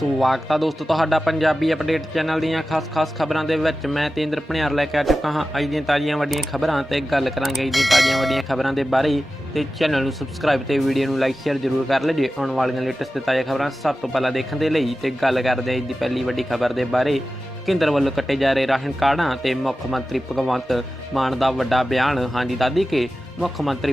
ਸਵਾਗਤ ਆ ਦੋਸਤੋ, ਤੁਹਾਡਾ ਪੰਜਾਬੀ ਅਪਡੇਟ ਚੈਨਲ ਦੀਆਂ ਖਾਸ-ਖਾਸ ਖਬਰਾਂ ਦੇ ਵਿੱਚ ਮੈਂ ਤੇਂਦਰ ਭਣਿਆਰ ਲੈ ਕੇ ਆ ਚੁੱਕਾ ਹਾਂ। ਅੱਜ ਦੀਆਂ ਤਾਜ਼ੀਆਂ ਵੱਡੀਆਂ ਖਬਰਾਂ ਤੇ ਗੱਲ ਕਰਾਂਗੇ। ਅੱਜ ਦੀਆਂ ਤਾਜ਼ੀਆਂ ਵੱਡੀਆਂ ਖਬਰਾਂ ਦੇ ਬਾਰੇ ਤੇ ਚੈਨਲ ਨੂੰ ਸਬਸਕ੍ਰਾਈਬ ਤੇ ਵੀਡੀਓ ਨੂੰ ਲਾਈਕ ਸ਼ੇਅਰ ਜ਼ਰੂਰ ਕਰ ਲਿਓ। ਜੇ ਆਉਣ ਵਾਲੀਆਂ ਲੇਟੈਸਟ ਤੇ ਤਾਜ਼ਾ ਖਬਰਾਂ ਸਭ ਤੋਂ ਪਹਿਲਾਂ ਦੇਖਣ ਦੇ ਲਈ ਤੇ ਗੱਲ ਕਰਦੇ ਹਾਂ ਅੱਜ ਦੀ ਪਹਿਲੀ ਵੱਡੀ ਖਬਰ ਦੇ ਬਾਰੇ। ਕੇਂਦਰ ਵੱਲੋਂ ਕੱਟੇ ਜਾ ਰਹੇ ਰਾਸ਼ਨ ਕਾਰਡਾਂ ਤੇ ਮੁੱਖ ਮੰਤਰੀ ਭਗਵੰਤ ਮਾਨ ਦਾ ਵੱਡਾ ਬਿਆਨ। ਹਾਂਜੀ, ਦਾਦੀ ਕੇ ਮੁੱਖ ਮੰਤਰੀ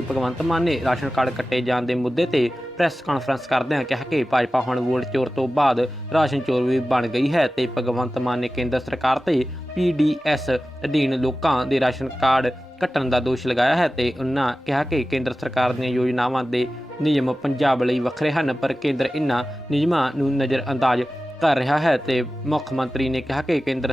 ਭਗਵੰਤ ਮਾਨ ਨੇ ਰਾਸ਼ਨ ਕਾਰਡ ਕੱਟੇ ਜਾਣ ਦੇ ਮੁੱਦੇ ਤੇ ਪ੍ਰੈਸ ਕਾਨਫਰੰਸ ਕਰਦਿਆਂ ਕਿਹਾ ਕਿ ਭਾਜਪਾ ਹੁਣ ਵੋਟ ਚੋਰ ਤੋਂ ਬਾਅਦ ਰਾਸ਼ਨ ਚੋਰ ਵੀ ਬਣ ਗਈ ਹੈ ਤੇ ਭਗਵੰਤ ਮਾਨ ਨੇ ਕੇਂਦਰ ਸਰਕਾਰ ਤੇ ਪੀਡੀਐਸ ਅਧੀਨ ਲੋਕਾਂ ਦੇ ਰਾਸ਼ਨ ਕਾਰਡ ਕੱਟਣ ਦਾ ਦੋਸ਼ ਲਗਾਇਆ ਹੈ ਤੇ ਉਹਨਾਂ ਕਿਹਾ ਕਿ ਕੇਂਦਰ ਸਰਕਾਰ ਦੀਆਂ ਯੋਜਨਾਵਾਂ ਦੇ ਨਿਯਮ ਪੰਜਾਬ ਲਈ ਵੱਖਰੇ ਹਨ, ਪਰ ਕੇਂਦਰ ਇਨ੍ਹਾਂ ਨਿਯਮਾਂ ਨੂੰ ਨਜ਼ਰਅੰਦਾਜ਼ ਕਰ ਰਿਹਾ ਹੈ ਤੇ ਮੁੱਖ ਮੰਤਰੀ ਨੇ ਕਿਹਾ ਕਿ ਕੇਂਦਰ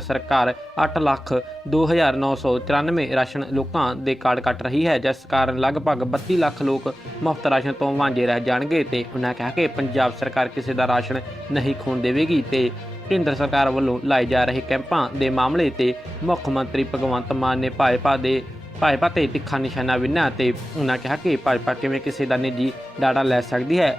ਸਰਕਾਰ 8 ਲੱਖ 2994 ਰਾਸ਼ਨ ਲੋਕਾਂ ਦੇ ਕਾਰਡ ਕੱਟ ਰਹੀ ਹੈ, ਜਿਸ ਕਾਰਨ ਲਗਭਗ 32 ਲੱਖ ਲੋਕ ਮੁਫਤ ਰਾਸ਼ਨ ਤੋਂ ਵਾਂਝੇ ਰਹਿ ਜਾਣਗੇ ਤੇ ਉਹਨਾਂ ਕਿਹਾ ਕਿ ਪੰਜਾਬ ਸਰਕਾਰ ਕਿਸੇ ਦਾ ਰਾਸ਼ਨ ਨਹੀਂ ਖੋਣ ਦੇਵੇਗੀ ਤੇ ਕੇਂਦਰ ਸਰਕਾਰ ਵੱਲੋਂ ਲਾਏ ਜਾ ਰਹੇ ਕੈਂਪਾਂ ਦੇ ਮਾਮਲੇ ਤੇ ਮੁੱਖ ਮੰਤਰੀ ਭਗਵੰਤ ਮਾਨ ਨੇ ਭਾਜਪਾ ਦੇ ਭਾਜਪਾ ਤੇ ਤਿੱਖਾ ਨਿਸ਼ਾਨਾ ਵਿੰਨ੍ਹਿਆ ਤੇ ਉਹਨਾਂ ਕਿਹਾ ਕਿ ਭਾਜਪਾ ਕਿਵੇਂ ਕਿਸੇ ਦਾ ਨਿੱਜੀ ਡਾਟਾ ਲੈ ਸਕਦੀ ਹੈ?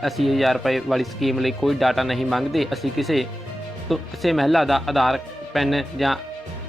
ਅਸੀਂ 1000 ਰੁਪਏ ਵਾਲੀ ਸਕੀਮ ਲਈ ਕੋਈ ਡਾਟਾ ਨਹੀਂ ਮੰਗਦੇ। ਅਸੀਂ ਕਿਸੇ ਤੋਂ ਕਿਸੇ ਮਹਿਲਾ ਦਾ ਆਧਾਰ, ਪੈਨ ਜਾਂ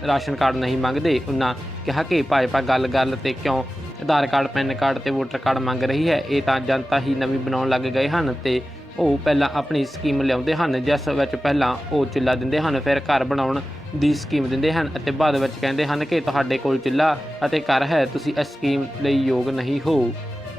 ਰਾਸ਼ਨ ਕਾਰਡ ਨਹੀਂ ਮੰਗਦੇ। ਉਹਨਾਂ ਕਿਹਾ ਕਿ ਭਾਜਪਾ ਗੱਲ-ਗੱਲ ਤੇ ਕਿਉਂ ਆਧਾਰ ਕਾਰਡ, ਪੈਨ ਕਾਰਡ ਤੇ ਵੋਟਰ ਕਾਰਡ ਮੰਗ ਰਹੀ ਹੈ? ਇਹ ਤਾਂ ਜਨਤਾ ਹੀ ਨਵੀਂ ਬਣਾਉਣ ਲੱਗ ਗਏ ਹਨ ਤੇ ਉਹ ਪਹਿਲਾਂ ਆਪਣੀ ਸਕੀਮ ਲਿਆਉਂਦੇ ਹਨ, ਜਿਸ ਵਿੱਚ ਪਹਿਲਾਂ ਉਹ ਚੁੱਲ੍ਹਾ ਦਿੰਦੇ ਹਨ, ਫਿਰ ਘਰ ਬਣਾਉਣ ਦੀ ਸਕੀਮ ਦਿੰਦੇ ਹਨ ਅਤੇ ਬਾਅਦ ਵਿੱਚ ਕਹਿੰਦੇ ਹਨ ਕਿ ਤੁਹਾਡੇ ਕੋਲ ਚੁੱਲ੍ਹਾ ਅਤੇ ਘਰ ਹੈ, ਤੁਸੀਂ ਇਸ ਸਕੀਮ ਲਈ ਯੋਗ ਨਹੀਂ ਹੋ।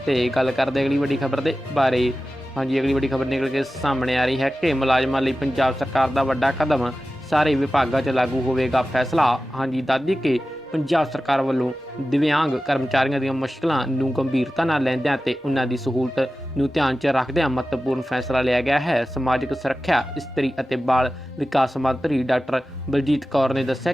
ਤੇ ਗੱਲ ਕਰਦੇ ਅਗਲੀ ਵੱਡੀ ਖਬਰ ਦੇ ਬਾਰੇ। ਹਾਂਜੀ, ਅਗਲੀ ਵੱਡੀ ਖਬਰ ਨਿਕਲ ਕੇ ਸਾਹਮਣੇ ਆ ਰਹੀ ਹੈ ਕਿ ਮੁਲਾਜ਼ਮਾਂ ਲਈ ਪੰਜਾਬ ਸਰਕਾਰ ਦਾ ਵੱਡਾ ਕਦਮ, ਸਾਰੇ ਵਿਭਾਗਾਂ 'ਚ ਲਾਗੂ ਹੋਵੇਗਾ ਫੈਸਲਾ। ਹਾਂਜੀ ਦਾਦੀ ਕੇ ਪੰਜਾਬ ਸਰਕਾਰ ਵੱਲੋਂ ਦਿਵਿਆਂਗ ਕਰਮਚਾਰੀਆਂ ਦੀਆਂ ਮੁਸ਼ਕਲਾਂ ਨੂੰ ਗੰਭੀਰਤਾ ਨਾਲ ਲੈਂਦਿਆਂ ਤੇ ਉਹਨਾਂ ਦੀ ਸਹੂਲਤ ਨੂੰ ਧਿਆਨ 'ਚ ਰੱਖਦਿਆਂ ਮਹੱਤਵਪੂਰਨ ਫੈਸਲਾ ਲਿਆ ਗਿਆ ਹੈ। ਸਮਾਜਿਕ ਸੁਰੱਖਿਆ, ਇਸਤਰੀ ਅਤੇ ਬਾਲ ਵਿਕਾਸ ਮੰਤਰੀ ਡਾਕਟਰ ਬਲਜੀਤ ਕੌਰ ਨੇ ਦੱਸਿਆ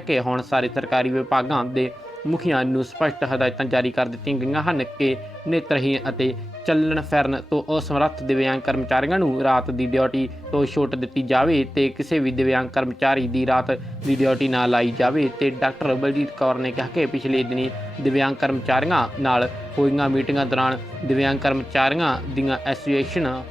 ਕਿ ਹੁਣ ਸਾਰੇ ਸਰਕਾਰੀ ਵਿਭਾਗਾਂ ਦੇ ਮੁਖੀਆਂ ਨੂੰ ਸਪਸ਼ਟ ਹਦਾਇਤਾਂ ਜਾਰੀ ਕਰ ਦਿੱਤੀਆਂ ਗਈਆਂ ਹਨ ਕਿ ਨੇਤਰਹੀਣ ਅਤੇ ਚੱਲਣ ਫਿਰਨ ਤੋਂ ਅਸਮਰੱਥ ਦਿਵਿਆਂਗ ਕਰਮਚਾਰੀਆਂ ਨੂੰ ਰਾਤ ਦੀ ਡਿਊਟੀ ਤੋਂ ਛੋਟ ਦਿੱਤੀ ਜਾਵੇ ਤੇ ਕਿਸੇ ਵੀ ਦਿਵਿਆਂਗ ਕਰਮਚਾਰੀ ਦੀ ਰਾਤ ਦੀ ਡਿਊਟੀ ਨਾ ਲਾਈ ਜਾਵੇ ਤੇ ਡਾਕਟਰ ਬਲਜੀਤ ਕੌਰ ਨੇ ਕਿਹਾ ਕਿ ਪਿਛਲੇ ਦਿਨੀ ਦਿਵਿਆਂਗ ਕਰਮਚਾਰੀਆਂ ਨਾਲ ਹੋਈਆਂ ਮੀਟਿੰਗਾਂ ਦੌਰਾਨ ਦਿਵਿਆਂਗ ਕਰਮਚਾਰੀਆਂ ਦੀਆਂ ਐਸੋਸੀਏਸ਼ਨਾਂ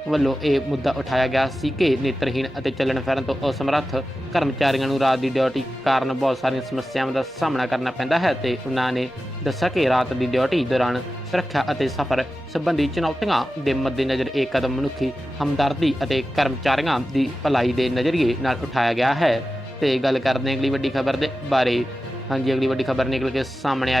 ਵੱਲੋਂ ਇਹ ਮੁੱਦਾ ਉਠਾਇਆ ਗਿਆ ਸੀ ਕਿ ਨੇਤਰਹੀਣ ਅਤੇ ਚੱਲਣ ਫਿਰਨ ਤੋਂ ਅਸਮਰੱਥ ਕਰਮਚਾਰੀਆਂ ਨੂੰ ਰਾਤ ਦੀ ਡਿਊਟੀ ਕਾਰਨ ਬਹੁਤ ਸਾਰੀਆਂ ਸਮੱਸਿਆਵਾਂ ਦਾ ਸਾਹਮਣਾ ਕਰਨਾ ਪੈਂਦਾ ਹੈ ਤੇ ਉਹਨਾਂ ਨੇ ਦੱਸਿਆ ਕਿ ਰਾਤ ਦੀ ਡਿਊਟੀ ਦੌਰਾਨ ਸੁਰੱਖਿਆ ਅਤੇ ਸਫ਼ਰ ਸੰਬੰਧੀ ਚੁਣੌਤੀਆਂ ਦੇ ਮੱਦੇਨਜ਼ਰ ਇਹ ਕਦਮ ਮਨੁੱਖੀ ਹਮਦਰਦੀ ਅਤੇ ਕਰਮਚਾਰੀਆਂ ਦੀ ਭਲਾਈ ਦੇ ਨਜ਼ਰੀਏ ਨਾਲ ਉਠਾਇਆ ਗਿਆ ਹੈ। ਤੇ ਗੱਲ ਕਰਦੇ ਹਾਂ ਅਗਲੀ ਵੱਡੀ ਖਬਰ ਦੇ ਬਾਰੇ। ਹਾਂਜੀ, ਅਗਲੀ ਵੱਡੀ ਖਬਰ ਨਿਕਲ ਕੇ ਸਾਹਮਣੇ ਆ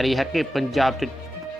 ਰਹੀ ਹੈ ਕਿ ਪੰਜਾਬ 'ਚ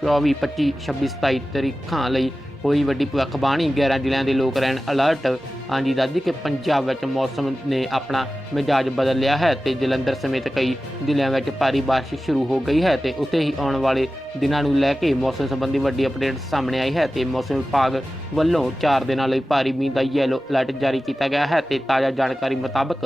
24 25 26 27 ਤਰੀਕਾਂ ਲਈ ਹੋਈ ਵੱਡੀ ਭਵਿੱਖਬਾਣੀ 11 ਜ਼ਿਲ੍ਹਿਆਂ ਦੇ ਲੋਕ ਰਹਿਣ ਅਲਰਟ ਹਾਂਜੀ ਦੱਸਦੀ ਕਿ ਪੰਜਾਬ ਵਿੱਚ ਮੌਸਮ ਨੇ ਆਪਣਾ ਮਿਜਾਜ ਬਦਲ ਲਿਆ ਹੈ ਤੇ ਜਲੰਧਰ ਸਮੇਤ ਕਈ ਜ਼ਿਲ੍ਹਿਆਂ ਵਿੱਚ ਭਾਰੀ ਬਾਰਿਸ਼ ਸ਼ੁਰੂ ਹੋ ਗਈ ਹੈ ਤੇ ਉੱਥੇ ਹੀ ਆਉਣ ਵਾਲੇ ਦਿਨਾਂ ਨੂੰ ਲੈ ਕੇ ਮੌਸਮ ਸੰਬੰਧੀ ਵੱਡੀ ਅਪਡੇਟ ਸਾਹਮਣੇ ਆਈ ਹੈ ਤੇ ਮੌਸਮ ਵਿਭਾਗ ਵੱਲੋਂ 4 ਦਿਨਾਂ ਲਈ ਭਾਰੀ ਮੀਂਹ ਦਾ ਯੈਲੋ ਅਲਰਟ ਜਾਰੀ ਕੀਤਾ ਗਿਆ ਹੈ ਤੇ ਤਾਜ਼ਾ ਜਾਣਕਾਰੀ ਮੁਤਾਬਕ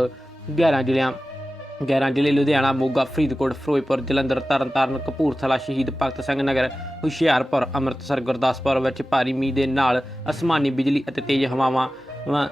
11 ਜ਼ਿਲ੍ਹਿਆਂ 11 ਜ਼ਿਲ੍ਹੇ ਲੁਧਿਆਣਾ, ਮੋਗਾ, ਫਰੀਦਕੋਟ, ਫਿਰੋਜ਼ਪੁਰ, ਜਲੰਧਰ, ਤਰਨਤਾਰਨ, ਕਪੂਰਥਲਾ, ਸ਼ਹੀਦ ਭਗਤ ਸਿੰਘ ਨਗਰ, ਹੁਸ਼ਿਆਰਪੁਰ, ਅੰਮ੍ਰਿਤਸਰ, ਗੁਰਦਾਸਪੁਰ ਵਿੱਚ ਭਾਰੀ ਮੀਂਹ ਦੇ ਨਾਲ ਅਸਮਾਨੀ ਬਿਜਲੀ ਅਤੇ ਤੇਜ਼ ਹਵਾਵਾਂ ਵਾਂ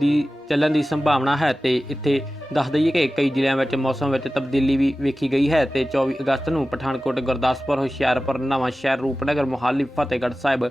ਦੀ ਚੱਲਣ ਦੀ ਸੰਭਾਵਨਾ ਹੈ ਤੇ ਇੱਥੇ ਦੱਸ ਦਈਏ ਕਿ ਕਈ ਜ਼ਿਲ੍ਹਿਆਂ ਵਿੱਚ ਮੌਸਮ ਵਿੱਚ ਤਬਦੀਲੀ ਵੀ ਵੇਖੀ ਗਈ ਹੈ ਤੇ 24 ਅਗਸਤ ਨੂੰ ਪਠਾਨਕੋਟ, ਗੁਰਦਾਸਪੁਰ, ਹੁਸ਼ਿਆਰਪੁਰ ਨਵਾਂ ਸ਼ਹਿਰ ਰੂਪਨਗਰ, ਮੋਹਾਲੀ, ਫਤਿਹਗੜ੍ਹ ਸਾਹਿਬ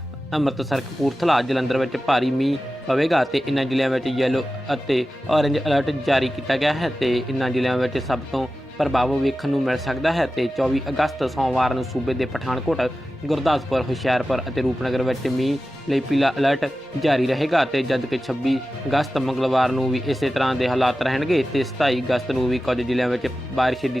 ਅੰਮ੍ਰਿਤਸਰ, ਕਪੂਰਥਲਾ, ਜਲੰਧਰ ਵਿੱਚ ਭਾਰੀ ਮੀਂਹ ਪਵੇਗਾ ਤੇ ਇਨ੍ਹਾਂ ਜ਼ਿਲ੍ਹਿਆਂ ਵਿੱਚ ਯੈਲੋ ਅਤੇ ਔਰੇਂਜ ਅਲਰਟ ਜਾਰੀ ਕੀਤਾ ਗਿਆ ਹੈ ਤੇ ਇਨ੍ਹਾਂ ਜ਼ਿਲ੍ਹਿਆਂ ਵਿੱਚ ਸਭ ਤੋਂ ਪ੍ਰਭਾਵ ਵੇਖਣ ਨੂੰ ਮਿਲ ਸਕਦਾ ਹੈ ਤੇ 24 ਅਗਸਤ ਸੋਮਵਾਰ ਨੂੰ ਸੂਬੇ ਦੇ ਪਠਾਨਕੋਟ, ਗੁਰਦਾਸਪੁਰ, ਹੁਸ਼ਿਆਰਪੁਰ ਅਤੇ ਰੂਪਨਗਰ ਵਿੱਚ ਮੀਂਹ ਲਈ ਪੀਲਾ ਅਲਰਟ ਜਾਰੀ ਰਹੇਗਾ ਤੇ ਜਦਕਿ 26 ਅਗਸਤ ਮੰਗਲਵਾਰ ਨੂੰ ਵੀ ਇਸੇ ਤਰ੍ਹਾਂ ਦੇ ਹਾਲਾਤ ਰਹਿਣਗੇ ਤੇ 27 ਅਗਸਤ ਨੂੰ ਵੀ ਕੁਝ ਜ਼ਿਲ੍ਹਿਆਂ ਵਿੱਚ ਬਾਰਿਸ਼ ਦੀ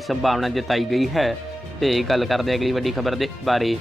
ਸੰਭਾਵਨਾ ਜਤਾਈ ਗਈ ਹੈ। ਤੇ ਗੱਲ ਕਰਦੇ ਅਗਲੀ ਵੱਡੀ ਖਬਰ ਦੇ ਬਾਰੇ।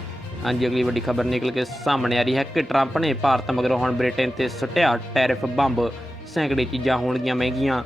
ਹਾਂਜੀ, ਅਗਲੀ ਵੱਡੀ ਖਬਰ ਨਿਕਲ ਕੇ ਸਾਹਮਣੇ ਆ ਰਹੀ ਹੈ ਕਿ ਟਰੰਪ ਨੇ ਭਾਰਤ ਮਗਰੋਂ ਹੁਣ ਬ੍ਰਿਟੇਨ ਤੇ ਸੁੱਟਿਆ ਟੈਰਿਫ ਬੰਬ। ਸੈਂਕੜੇ ਚੀਜ਼ਾਂ ਹੋਣਗੀਆਂ ਮਹਿੰਗੀਆਂ।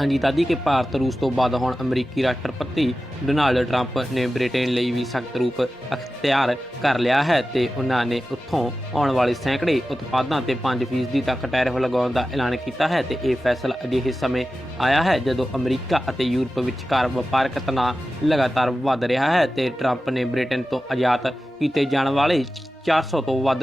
ਹਾਂਜੀ ਦਾਦੀ ਕਿ ਭਾਰਤ, ਰੂਸ ਤੋਂ ਬਾਅਦ ਹੁਣ ਅਮਰੀਕੀ ਰਾਸ਼ਟਰਪਤੀ ਡੋਨਾਲਡ ਟਰੰਪ ਨੇ ਬ੍ਰਿਟੇਨ ਲਈ ਵੀ ਸਖਤ ਰੂਪ ਅਖਤਿਆਰ ਕਰ ਲਿਆ ਹੈ ਤੇ ਉਹਨਾਂ ਨੇ ਉੱਥੋਂ ਆਉਣ ਵਾਲੇ ਸੈਂਕੜੇ ਉਤਪਾਦਾਂ ਤੇ 5% ਤੱਕ ਟੈਰਿਫ ਲਗਾਉਣ ਦਾ ਐਲਾਨ ਕੀਤਾ ਹੈ ਤੇ ਇਹ ਫੈਸਲਾ ਅਜਿਹੇ ਸਮੇਂ ਆਇਆ ਹੈ ਜਦੋਂ ਅਮਰੀਕਾ ਅਤੇ ਯੂਰਪ ਵਿਚਕਾਰ ਵਪਾਰਕ ਤਣਾਅ ਲਗਾਤਾਰ ਵਧ ਰਿਹਾ ਹੈ ਤੇ ਟਰੰਪ ਨੇ ਬ੍ਰਿਟੇਨ ਤੋਂ ਆਯਾਤ ਕੀਤੇ ਜਾਣ ਵਾਲੇ 400 ਤੋਂ ਵੱਧ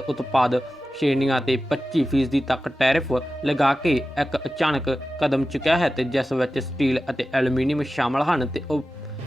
ਉਤਪਾਦ ਸ਼੍ਰੇਣੀਆਂ ਤੇ 25% ਤੱਕ ਟੈਰਿਫ ਲਗਾ ਕੇ ਇੱਕ ਅਚਾਨਕ ਕਦਮ ਚੁੱਕਿਆ ਹੈ ਤੇ ਜਿਸ ਵਿੱਚ ਸਟੀਲ ਅਤੇ ਐਲੂਮੀਨੀਅਮ ਸ਼ਾਮਲ ਹਨ ਤੇ ਉਹ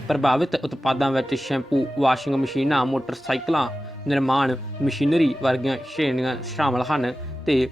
ਪ੍ਰਭਾਵਿਤ ਉਤਪਾਦਾਂ ਵਿੱਚ ਸ਼ੈਂਪੂ, ਵਾਸ਼ਿੰਗ ਮਸ਼ੀਨਾਂ, ਮੋਟਰਸਾਈਕਲਾਂ, ਨਿਰਮਾਣ ਮਸ਼ੀਨਰੀ ਵਰਗੀਆਂ ਸ਼੍ਰੇਣੀਆਂ ਸ਼ਾਮਲ ਹਨ ਤੇ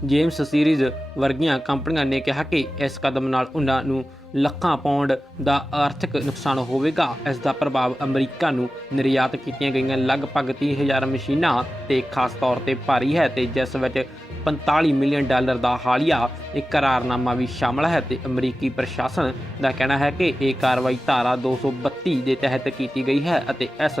ਜੇਮਸ ਸੀਰੀਜ਼ ਵਰਗੀਆਂ ਕੰਪਨੀਆਂ ਨੇ ਕਿਹਾ ਕਿ ਇਸ ਕਦਮ ਨਾਲ ਉਹਨਾਂ ਨੂੰ ਲੱਖਾਂ ਪਾਉਂਡ ਦਾ ਆਰਥਿਕ ਨੁਕਸਾਨ ਹੋਵੇਗਾ। ਇਸ ਦਾ ਪ੍ਰਭਾਵ ਅਮਰੀਕਾ ਨੂੰ ਨਿਰਯਾਤ ਕੀਤੀਆਂ ਗਈਆਂ ਲਗਭਗ 30000 ਮਸ਼ੀਨਾਂ ਤੇ ਖਾਸ ਤੌਰ ਤੇ ਭਾਰੀ ਹੈ ਤੇ ਜਿਸ ਵਿੱਚ 45 ਮਿਲੀਅਨ ਡਾਲਰ ਦਾ ਹਾਲੀਆ, ਇੱਕ ਕਰਾਰਨਾਮਾ ਵੀ ਸ਼ਾਮਲ ਹੈ ਤੇ ਅਮਰੀਕੀ ਪ੍ਰਸ਼ਾਸਨ ਦਾ ਕਹਿਣਾ ਹੈ ਕਿ ਇਹ ਕਾਰਵਾਈ ਧਾਰਾ 232 ਦੇ ਤਹਿਤ ਕੀਤੀ ਗਈ ਹੈ ਅਤੇ ਇਸ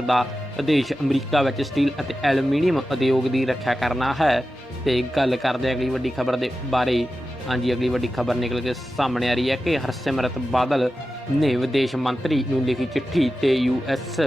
ਦਾ ਉਦੇਸ਼ ਅਮਰੀਕਾ ਵਿੱਚ ਸਟੀਲ ਅਤੇ ਐਲੂਮੀਨੀਅਮ ਉਦਯੋਗ ਦੀ ਰੱਖਿਆ ਕਰਨਾ ਹੈ। ਤੇ ਗੱਲ ਕਰਦੇ ਹਾਂ ਅਗਲੀ ਵੱਡੀ ਖਬਰ ਦੇ ਬਾਰੇ। ਹਾਂਜੀ, ਅਗਲੀ ਵੱਡੀ ਖਬਰ ਨਿਕਲ ਕੇ ਸਾਹਮਣੇ ਆ ਰਹੀ ਹੈ ਕਿ ਹਰਸਿਮਰਤ ਬਾਦਲ ਨੇ ਵਿਦੇਸ਼ ਮੰਤਰੀ ਨੂੰ ਲਿਖੀ ਚਿੱਠੀ ਤੇ ਯੂਐਸ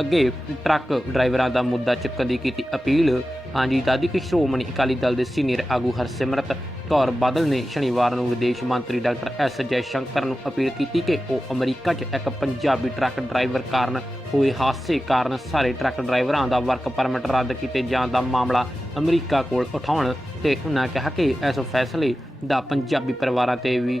ਅੱਗੇ ਟਰੱਕ ਡਰਾਈਵਰਾਂ ਦਾ ਮੁੱਦਾ ਚੁੱਕਣ ਦੀ ਕੀਤੀ ਅਪੀਲ। ਹਾਂਜੀ, ਦਾਦੀ ਕਿ ਸ਼੍ਰੋਮਣੀ ਅਕਾਲੀ ਦਲ ਦੇ ਸੀਨੀਅਰ ਆਗੂ ਹਰਸਿਮਰਤ ਕੌਰ ਬਾਦਲ ਨੇ ਸ਼ਨੀਵਾਰ ਨੂੰ ਵਿਦੇਸ਼ ਮੰਤਰੀ ਡਾਕਟਰ ਐਸ ਜੈ ਸ਼ੰਕਰ ਨੂੰ ਅਪੀਲ ਕੀਤੀ ਕਿ ਉਹ ਅਮਰੀਕਾ 'ਚ ਇੱਕ ਪੰਜਾਬੀ ਟਰੱਕ ਡਰਾਈਵਰ ਕਾਰਨ ਹੋਏ ਹਾਦਸੇ ਕਾਰਨ ਸਾਰੇ ਟਰੱਕ ਡਰਾਈਵਰਾਂ ਦਾ ਵਰਕ ਪਰਮਿਟ ਰੱਦ ਕੀਤੇ ਜਾਣ ਦਾ ਮਾਮਲਾ ਅਮਰੀਕਾ ਕੋਲ ਉਠਾਉਣ ਤੇ ਉਹਨਾਂ ਕਿਹਾ ਕਿ ਇਸ ਫੈਸਲੇ ਦਾ ਪੰਜਾਬੀ ਪਰਿਵਾਰਾਂ ਤੇ ਵੀ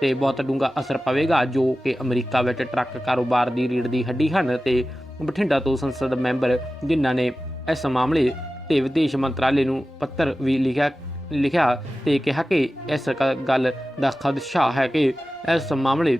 ਤੇ ਬਹੁਤ ਡੂੰਘਾ ਅਸਰ ਪਵੇਗਾ, ਜੋ ਕਿ ਅਮਰੀਕਾ ਵਿੱਚ ਟਰੱਕ ਕਾਰੋਬਾਰ ਦੀ ਰੀੜ ਦੀ ਹੱਡੀ ਹਨ ਤੇ ਬਠਿੰਡਾ ਤੋਂ ਸੰਸਦ ਮੈਂਬਰ ਜਿਨ੍ਹਾਂ ਨੇ ਇਸ ਮਾਮਲੇ ਤੇ ਵਿਦੇਸ਼ ਮੰਤਰਾਲੇ ਨੂੰ ਪੱਤਰ ਵੀ ਲਿਖਿਆ ਲਿਖਿਆ ਤੇ ਕਿਹਾ ਕਿ ਇਸ ਕ- ਗੱਲ ਦਾ ਖਦਸ਼ਾ ਹੈ ਕਿ ਇਸ ਮਾਮਲੇ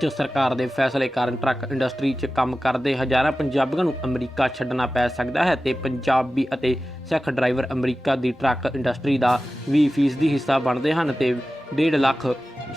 'ਚ ਸਰਕਾਰ ਦੇ ਫੈਸਲੇ ਕਾਰਨ ਟਰੱਕ ਇੰਡਸਟਰੀ 'ਚ ਕੰਮ ਕਰਦੇ ਹਜ਼ਾਰਾਂ ਪੰਜਾਬੀਆਂ ਨੂੰ ਅਮਰੀਕਾ ਛੱਡਣਾ ਪੈ ਸਕਦਾ ਹੈ ਤੇ ਪੰਜਾਬੀ ਅਤੇ ਸਿੱਖ ਡਰਾਈਵਰ ਅਮਰੀਕਾ ਦੀ ਟਰੱਕ ਇੰਡਸਟਰੀ ਦਾ 20% ਹਿੱਸਾ ਬਣਦੇ ਹਨ ਤੇ 1.5 ਲੱਖ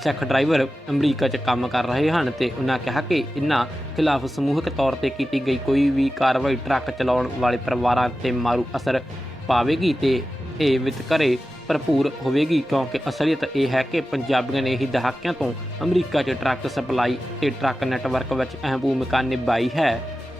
ਸਿੱਖ ਡਰਾਈਵਰ ਅਮਰੀਕਾ 'ਚ ਕੰਮ ਕਰ ਰਹੇ ਹਨ ਤੇ ਉਹਨਾਂ ਕਿਹਾ ਕਿ ਇਨ੍ਹਾਂ ਖਿਲਾਫ ਸਮੂਹਿਕ ਤੌਰ ਤੇ ਕੀਤੀ ਗਈ ਕੋਈ ਵੀ ਕਾਰਵਾਈ ਟਰੱਕ ਚਲਾਉਣ ਵਾਲੇ ਪਰਿਵਾਰਾਂ ਤੇ ਮਾਰੂ ਅਸਰ ਪਾਵੇਗੀ ਤੇ ਇਹ ਵਿਤਕਰੇ ਭਰਪੂਰ ਹੋਵੇਗੀ ਕਿਉਂਕਿ ਅਸਲੀਅਤ ਇਹ ਹੈ ਕਿ ਪੰਜਾਬੀਆਂ ਨੇ ਹੀ ਦਹਾਕਿਆਂ ਤੋਂ ਅਮਰੀਕਾ 'ਚ ਟਰੱਕ ਸਪਲਾਈ ਤੇ ਟਰੱਕ ਨੈਟਵਰਕ ਵਿੱਚ ਅਹਿਮ ਭੂਮਿਕਾ ਨਿਭਾਈ ਹੈ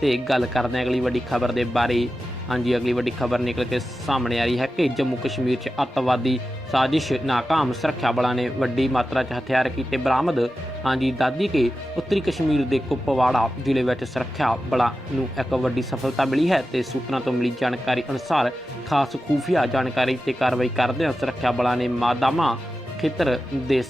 ਤੇ ਗੱਲ ਕਰਦੇ ਹਾਂ ਅਗਲੀ ਵੱਡੀ ਖਬਰ ਦੇ ਬਾਰੇ। ਹਾਂਜੀ, ਅਗਲੀ ਵੱਡੀ ਖਬਰ ਨਿਕਲ ਕੇ ਸਾਹਮਣੇ ਆ ਰਹੀ ਹੈ ਕਿ ਜੰਮੂ ਕਸ਼ਮੀਰ 'ਚ ਅੱਤਵਾਦੀ ਸਾਜ਼ਿਸ਼ ਨਾਕਾਮ ਸੁਰੱਖਿਆ ਬਲਾਂ ਨੇ ਵੱਡੀ ਮਾਤਰਾ 'ਚ ਹਥਿਆਰ ਕੀਤੇ ਬਰਾਮਦ। ਹਾਂਜੀ ਦਾਦੀ ਕੇ ਉੱਤਰੀ ਕਸ਼ਮੀਰ ਦੇ ਕੁਪਵਾੜਾ ਜ਼ਿਲ੍ਹੇ ਵਿੱਚ ਸੁਰੱਖਿਆ ਬਲਾਂ ਨੂੰ ਇੱਕ ਵੱਡੀ ਸਫਲਤਾ ਮਿਲੀ ਹੈ ਤੇ ਸੂਤਰਾਂ ਤੋਂ ਮਿਲੀ ਜਾਣਕਾਰੀ ਅਨੁਸਾਰ ਖਾਸ ਖੂਫੀਆ ਜਾਣਕਾਰੀ ਤੇ ਕਾਰਵਾਈ ਕਰਦਿਆਂ ਸੁਰੱਖਿਆ ਬਲਾਂ ਨੇ ਮਾਦਾਮਾ ਖੇਤਰ ਦੇ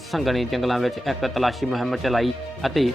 ਸੰਘਣੇ ਜੰਗਲਾਂ ਵਿੱਚ ਇੱਕ ਤਲਾਸ਼ੀ ਮੁਹਿੰਮ ਚਲਾਈ ਅਤੇ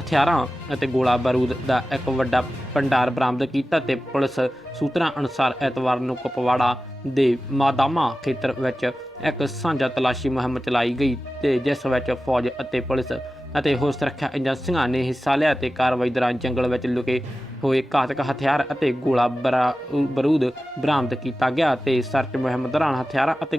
ਹਥਿਆਰਾਂ ਅਤੇ ਗੋਲਾ ਬਾਰੂਦ ਦਾ ਇੱਕ ਵੱਡਾ ਭੰਡਾਰ ਬਰਾਮਦ ਕੀਤਾ ਤੇ ਪੁਲਿਸ ਸੂਤਰਾਂ ਅਨੁਸਾਰ ਐਤਵਾਰ ਨੂੰ ਕੁਪਵਾੜਾ ਦੇ ਮਾਦਾਮਾ ਖੇਤਰ ਵਿੱਚ ਇੱਕ ਸਾਂਝਾ ਤਲਾਸ਼ੀ ਮੁਹਿੰਮ ਚਲਾਈ ਗਈ ਤੇ ਜਿਸ ਵਿੱਚ ਫੌਜ ਅਤੇ ਪੁਲਿਸ ਅਤੇ ਹੋਰ ਸੁਰੱਖਿਆ ਏਜੰਸੀਆਂ ਨੇ ਹਿੱਸਾ ਲਿਆ ਤੇ ਕਾਰਵਾਈ ਦੌਰਾਨ ਜੰਗਲ ਵਿੱਚ ਲੁਕੇ ਹੋਏ ਘਾਤਕ ਹਥਿਆਰ ਅਤੇ ਗੋਲਾ ਬਰਾ- ਬਾਰੂਦ ਬਰਾਮਦ ਕੀਤਾ ਗਿਆ ਤੇ ਸਰਚ ਮੁਹਿੰਮ ਦੌਰਾਨ ਹਥਿਆਰਾਂ ਅਤੇ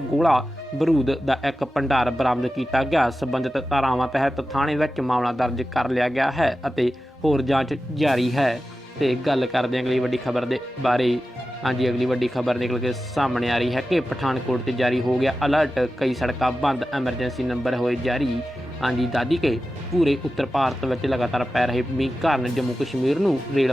ਗੋਲਾ ਬਾਰੂਦ ਦਾ ਇੱਕ ਭੰਡਾਰ ਬਰਾਮਦ ਕੀਤਾ ਗਿਆ। ਸਬੰਧਿਤ ਧਾਰਾਵਾਂ ਤਹਿਤ ਥਾਣੇ ਵਿੱਚ ਮਾਮਲਾ ਦਰਜ ਕਰ ਲਿਆ ਗਿਆ ਹੈ ਅਤੇ ਹੋਰ ਜਾਂਚ ਜਾਰੀ ਹੈ। ਤੇ ਗੱਲ ਕਰਦੇ ਹਾਂ ਅਗਲੀ ਵੱਡੀ ਖਬਰ ਦੇ ਬਾਰੇ। ਹਾਂਜੀ, ਅਗਲੀ ਵੱਡੀ ਖਬਰ ਨਿਕਲ ਕੇ ਸਾਹਮਣੇ ਆ ਰਹੀ ਹੈ ਕਿ ਪਠਾਨਕੋਟ ਤੇ ਜਾਰੀ ਹੋ ਗਿਆ ਅਲਰਟ। ਕਈ ਸੜਕਾਂ ਬੰਦ ਐਮਰਜੈਂਸੀ ਨੰਬਰ ਹੋਏ ਜਾਰੀ। ਹਾਂਜੀ ਦਾਦੀ ਕੇ ਪੂਰੇ ਉੱਤਰ ਭਾਰਤ ਵਿੱਚ ਲਗਾਤਾਰ ਪੈ ਰਹੇ ਮੀਂਹ ਕਾਰਨ ਜੰਮੂ ਕਸ਼ਮੀਰ ਨੂੰ ਰੇਲ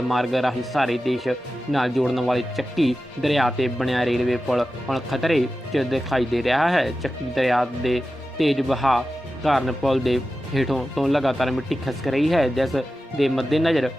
ਮਾਰਗ ਰਾਹੀਂ ਸਾਰੇ ਦੇਸ਼ ਨਾਲ ਜੋੜਨ ਵਾਲੇ ਚੱਕੀ ਦਰਿਆ ਤੇ ਬਣਿਆ ਰੇਲਵੇ ਪੁਲ ਹੁਣ ਖਤਰੇ 'ਚ ਦਿਖਾਈ ਦੇ ਰਿਹਾ ਹੈ। ਚੱਕੀ ਦਰਿਆ ਦੇ ਤੇਜ਼ ਵਹਾਅ ਕਾਰਨ ਪੁਲ ਦੇ ਹੇਠੋਂ ਤੋਂ ਲਗਾਤਾਰ ਮਿੱਟੀ ਖਿਸਕ ਰਹੀ ਹੈ, ਜਿਸ ਦੇ ਮੱਦੇਨਜ਼ਰ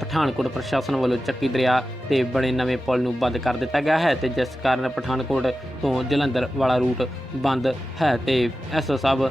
ਪਠਾਨਕੋਟ ਪ੍ਰਸ਼ਾਸਨ ਵੱਲੋਂ ਚੱਕੀ ਦਰਿਆ ਤੇ ਬਣੇ ਨਵੇਂ ਪੁਲ ਨੂੰ ਬੰਦ ਕਰ ਦਿੱਤਾ ਗਿਆ ਹੈ ਤੇ ਜਿਸ ਕਾਰਨ ਪਠਾਨਕੋਟ ਤੋਂ ਜਲੰਧਰ ਵਾਲਾ ਰੂਟ ਬੰਦ ਹੈ ਤੇ ਇਸ ਸਭ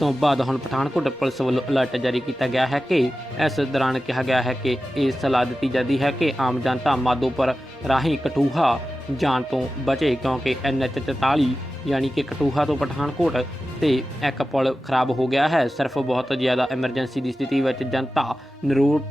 ਤੋਂ ਬਾਅਦ ਹੁਣ ਪਠਾਨਕੋਟ ਪੁਲਿਸ ਵੱਲੋਂ ਅਲਰਟ ਜਾਰੀ ਕੀਤਾ ਗਿਆ ਹੈ ਕਿ ਇਸ ਦੌਰਾਨ ਕਿਹਾ ਗਿਆ ਹੈ ਕਿ ਇਹ ਸਲਾਹ ਦਿੱਤੀ ਜਾਂਦੀ ਹੈ ਕਿ ਆਮ ਜਨਤਾ ਮਾਦੋਪੁਰ ਰਾਹੀਂ ਕਟੂਹਾ ਜਾਣ ਤੋਂ ਬਚੇ ਕਿਉਂਕਿ ਐਨਐਚ 44 ਯਾਨੀ ਕਿ ਕਟੂਹਾ ਤੋਂ ਪਠਾਨਕੋਟ ਤੇ ਇੱਕ ਪੁਲ ਖਰਾਬ ਹੋ ਗਿਆ ਹੈ। ਸਿਰਫ ਬਹੁਤ ਜ਼ਿਆਦਾ ਐਮਰਜੈਂਸੀ ਦੀ ਸਥਿਤੀ ਵਿੱਚ ਜਨਤਾ ਨਰੂਟ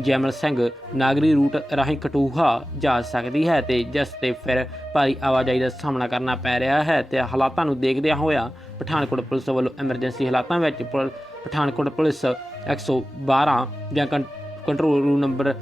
ਜੈਮਲ ਸਿੰਘ ਨਾਗਰੀ ਰੂਟ ਰਾਹੀਂ ਕਟੂਹਾ ਜਾ ਸਕਦੀ ਹੈ ਤੇ ਜਿਸ ਤੇ ਫਿਰ ਭਾਰੀ ਆਵਾਜਾਈ ਦਾ ਸਾਹਮਣਾ ਕਰਨਾ ਪੈ ਰਿਹਾ ਹੈ ਤੇ ਹਾਲਾਤਾਂ ਨੂੰ ਦੇਖਦਿਆਂ ਹੋਇਆ ਪਠਾਨਕੋਟ ਪੁਲਿਸ ਵੱਲੋਂ ਐਮਰਜੈਂਸੀ ਹਾਲਾਤਾਂ ਵਿੱਚ ਪੁਲ- ਪਠਾਨਕੋਟ ਪੁਲਿਸ 112 ਜਾਂ ਕੰਟਰੋਲ ਰੂਮ ਨੰਬਰ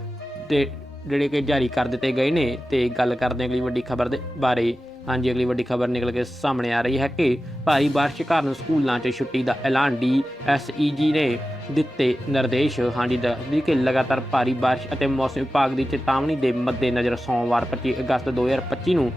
ਤੇ ਜਿਹੜੇ ਕਿ ਜਾਰੀ ਕਰ ਦਿੱਤੇ ਗਏ ਨੇ ਤੇ ਗੱਲ ਕਰਦੇ ਹਾਂ ਅਗਲੀ ਵੱਡੀ ਖਬਰ ਦੇ ਬਾਰੇ। ਹਾਂਜੀ, ਅਗਲੀ ਵੱਡੀ ਖਬਰ ਨਿਕਲ ਕੇ ਸਾਹਮਣੇ ਆ ਰਹੀ ਹੈ ਕਿ ਭਾਰੀ ਬਾਰਿਸ਼ ਕਾਰਨ ਸਕੂਲਾਂ 'ਚ ਛੁੱਟੀ ਦਾ ਐਲਾਨ ਡੀ ਡੀਐਸਈਜੀ ਨੇ ਦਿੱਤੇ ਨਿਰਦੇਸ਼। ਹਾਂਜੀ, ਦੱਸਦੀ ਕਿ ਲਗਾਤਾਰ ਭਾਰੀ ਬਾਰਿਸ਼ ਅਤੇ ਮੌਸਮ ਵਿਭਾਗ ਦੀ ਚੇਤਾਵਨੀ ਦੇ ਮੱਦੇਨਜ਼ਰ ਸੋਮਵਾਰ 25 ਅਗਸਤ 2025 ਨੂੰ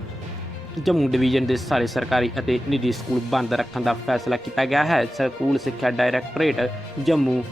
ਜੰਮੂ ਡਿਵੀਜ਼ਨ ਦੇ ਸਾਰੇ ਸਰਕਾਰੀ ਅਤੇ ਨਿੱਜੀ ਸਕੂਲ ਬੰਦ ਰੱਖਣ ਦਾ ਫੈਸਲਾ ਕੀਤਾ ਗਿਆ ਹੈ। ਸਕੂਲ ਸਿੱਖਿਆ ਡਾਇਰੈਕਟੋਰੇਟ ਜੰਮੂ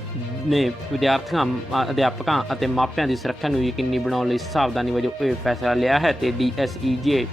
ਨੇ ਵਿਦਿਆਰਥੀਆਂ ਮ- ਅਧਿਆਪਕਾਂ ਅਤੇ ਮਾਪਿਆਂ ਦੀ ਸੁਰੱਖਿਆ ਨੂੰ ਯਕੀਨੀ ਬਣਾਉਣ ਲਈ ਸਾਵਧਾਨੀ ਵਜੋਂ ਇਹ ਫੈਸਲਾ ਲਿਆ ਹੈ ਤੇ ਡੀਐਸਈਜੇ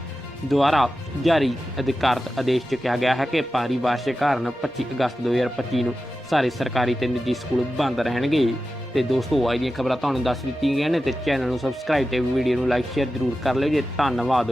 ਦੁਆਰਾ ਜਾਰੀ ਅਧਿਕਾਰਤ ਆਦੇਸ਼ 'ਚ ਕਿਹਾ ਗਿਆ ਹੈ ਕਿ ਭਾਰੀ ਬਾਰਿਸ਼ ਕਾਰਨ 25 ਅਗਸਤ 2025 ਨੂੰ ਸਾਰੇ ਸਰਕਾਰੀ ਤੇ ਨਿੱਜੀ ਸਕੂਲ ਬੰਦ ਰਹਿਣਗੇ। ਤੇ ਦੋਸਤੋ ਅੱਜ ਦੀਆਂ ਖਬਰਾਂ ਤੁਹਾਨੂੰ ਦੱਸ ਦਿੱਤੀਆਂ ਗਈਆਂ ਨੇ ਤੇ ਚੈਨਲ ਨੂੰ ਸਬਸਕ੍ਰਾਈਬ ਤੇ ਵੀਡੀਓ ਨੂੰ ਲਾਈਕ ਸ਼ੇਅਰ ਜ਼ਰੂਰ ਕਰ ਲਿਓ ਜੀ। ਧੰਨਵਾਦ।